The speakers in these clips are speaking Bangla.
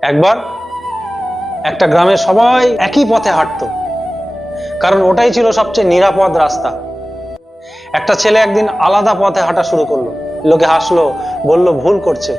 একবার একটা গ্রামের সবাই একই পথে হাঁটতো। কারণ ওটাই ছিল সবচেয়ে নিরাপদ রাস্তা। একটা ছেলে একদিন আলাদা পথে হাঁটা শুরু করল। লোকে হাসলো, বলল, ভুল করছে।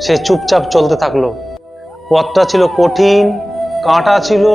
সে চুপচাপ চলতে থাকল। পথটা ছিল কঠিন, কাঁটা ছিল,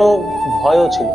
ভয়ও ছিল।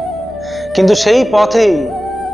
কিন্তু সেই পথেই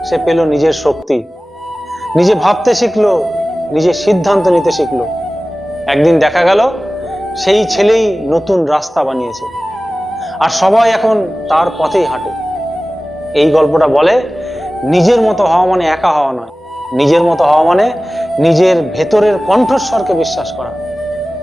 সে পেল নিজের শক্তি। নিজে ভাবতে শিখলো, নিজে সিদ্ধান্ত নিতে শিখলো। একদিন দেখা গেল সেই ছেলেই নতুন রাস্তা বানিয়েছে। আর সবাই এখন তার পথেই হাঁটে। এই গল্পটা বলে, নিজের মতো হওয়া মানে একা হওয়া নয়। নিজের মতো হওয়া মানে নিজের ভেতরের কণ্ঠস্বরকে বিশ্বাস করা।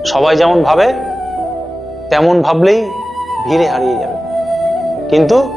সবাই যেমন ভাবে, তেমন ভাবলেই ভিড়ে হারিয়ে যাবে। কিন্তু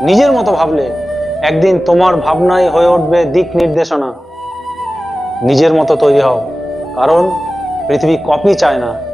নিজের মতো ভাবলে একদিন তোমার ভাবনাই হয়ে উঠবে দিক নির্দেশনা। নিজের মতো তৈরি হও, কারণ পৃথিবী কপি চায় না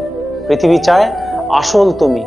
পৃথিবী চায় আসল তুমি।